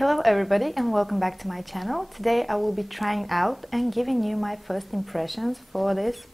Hello everybody and welcome back to my channel. Today I will be trying out and giving you my first impressions for this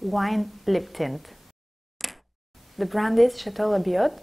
wine lip tint. The brand is Chateau Labiotte,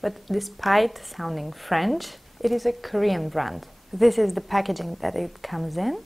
but despite sounding French, it is a Korean brand. This is the packaging that it comes in.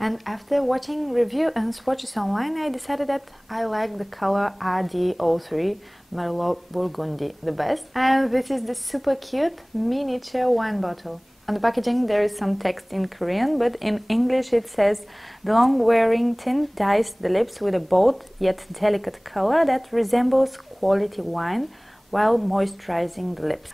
And after watching review and swatches online, I decided that I like the color RD03 Merlot Burgundy the best. And this is the super cute miniature wine bottle. On the packaging there is some text in Korean, but in English it says the long-wearing tint dyes the lips with a bold yet delicate color that resembles quality wine while moisturizing the lips.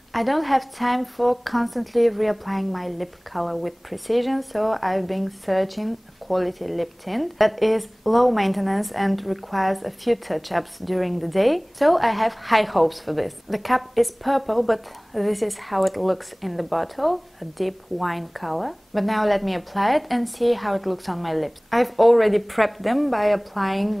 I don't have time for constantly reapplying my lip color with precision, so I've been searching quality lip tint that is low maintenance and requires a few touch-ups during the day. So I have high hopes for this. The cup is purple, but this is how it looks in the bottle, a deep wine color. But now let me apply it and see how it looks on my lips. I've already prepped them by applying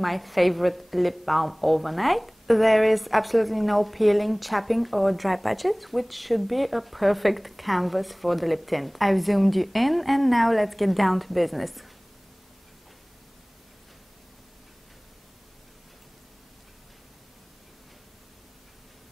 my favorite lip balm overnight. There is absolutely no peeling, chapping or dry patches, which should be a perfect canvas for the lip tint. I've zoomed you in and now let's get down to business.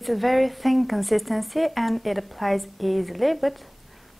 It's a very thin consistency and it applies easily, but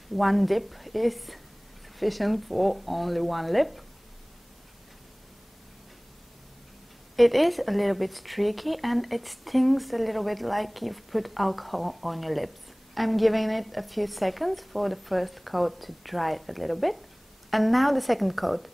one dip is sufficient for only one lip. It is a little bit streaky and it stings a little bit like you've put alcohol on your lips. I'm giving it a few seconds for the first coat to dry a little bit. And now the second coat.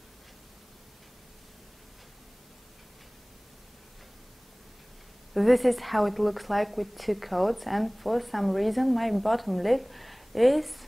This is how it looks like with two coats and for some reason my bottom lip is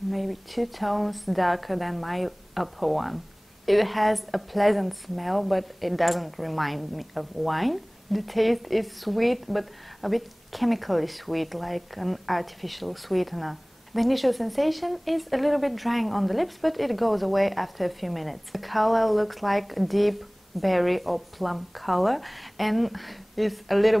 maybe two tones darker than my upper one. It has a pleasant smell, but it doesn't remind me of wine. The taste is sweet, but a bit chemically sweet, like an artificial sweetener. The initial sensation is a little bit drying on the lips, but it goes away after a few minutes. The color looks like deep berry or plum color and is a little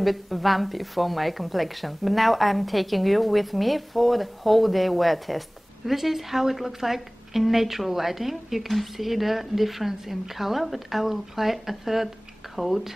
bit vampy for my complexion. But now I'm taking you with me for the whole day wear test. This is how it looks like in natural lighting you can see the difference in color but I will apply a third coat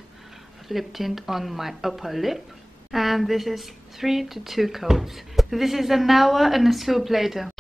of lip tint on my upper lip and this is 3 to 2 coats. This is an hour and a soup later.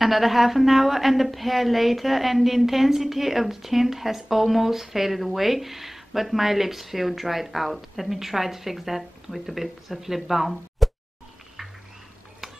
Another half an hour and a pair later and the intensity of the tint has almost faded away but my lips feel dried out. Let me try to fix that with a bit of lip balm.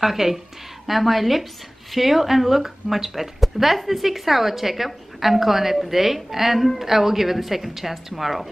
Okay, now my lips feel and look much better. That's the six hour checkup. I'm calling it a day and I will give it a second chance tomorrow.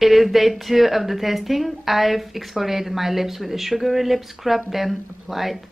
It is day two of the testing. I've exfoliated my lips with a sugary lip scrub, then applied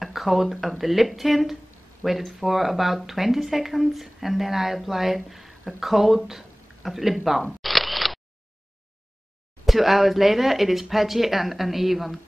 a coat of the lip tint, waited for about 20 seconds, and then I applied a coat of lip balm. Two hours later, it is patchy and uneven.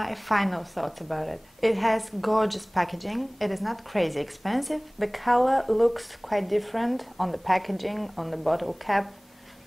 My final thoughts about it. It has gorgeous packaging. It is not crazy expensive. The color looks quite different on the packaging, on the bottle cap,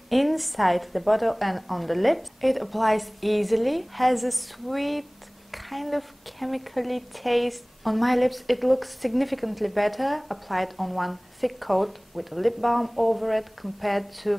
inside the bottle and on the lips. It applies easily, has a sweet kind of chemically taste. On my lips it looks significantly better applied on one thick coat with a lip balm over it compared to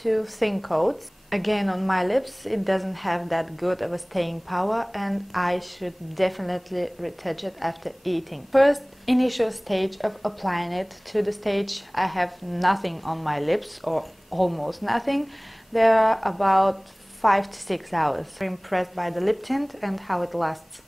two thin coats. Again on my lips it doesn't have that good of a staying power and I should definitely retouch it after eating. First initial stage of applying it to the stage I have nothing on my lips or almost nothing. There are about 5 to 6 hours. I'm impressed by the lip tint and how it lasts.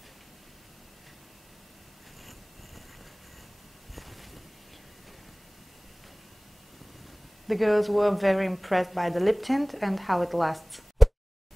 The girls were very impressed by the lip tint and how it lasts.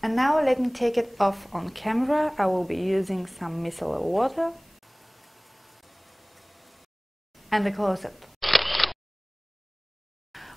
And now let me take it off on camera. I will be using some micellar water and a close-up.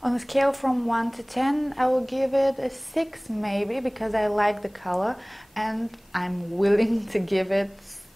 On a scale from 1 to 10, I will give it a 6 maybe because I like the color and I'm willing to give it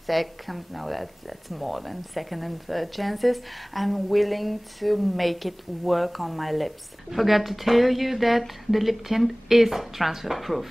second, um, no, that's, that's more than second and third chances. I'm willing to make it work on my lips. Forgot to tell you that the lip tint is transfer proof.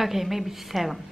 Okay, maybe seven.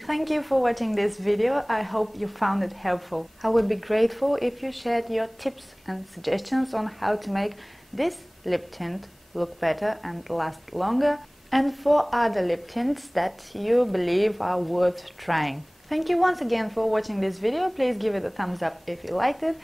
Thank you for watching this video. I hope you found it helpful. I would be grateful if you shared your tips and suggestions on how to make this lip tint look better and last longer and for other lip tints that you believe are worth trying. Thank you once again for watching this video. Please give it a thumbs up if you liked it.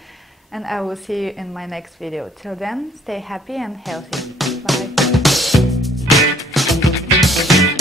And I will see you in my next video. Till then, stay happy and healthy. Bye.